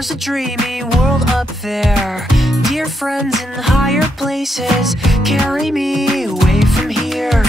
There's a dreamy world up there. Dear friends in higher places Carry me away from here.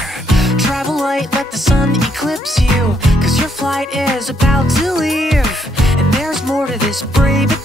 Travel light, let the sun eclipse you Cause your flight is about to leave. And there's more to this brave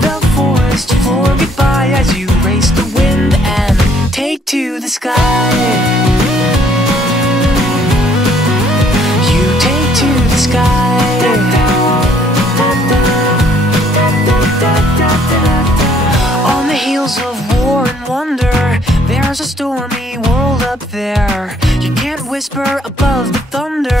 there's a stormy world up there. You can't whisper above the thunder,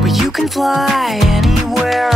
but you can fly anywhere.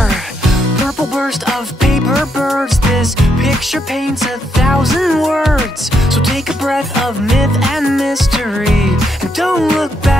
Purple burst of paper birds, this picture paints a thousand words. So take a breath of myth and mystery, and don't look back.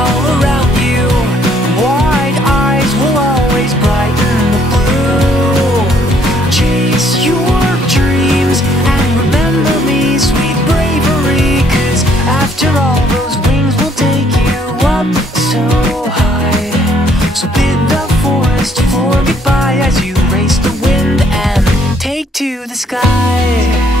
To the sky.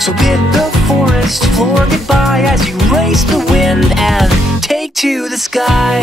So bid the forest floor goodbye as you race the wind and take to the sky.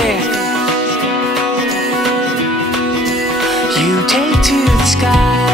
You take to the sky.